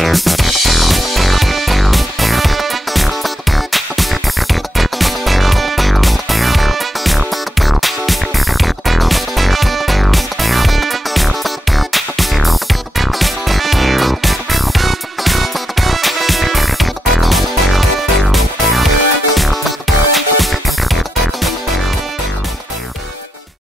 Yeah.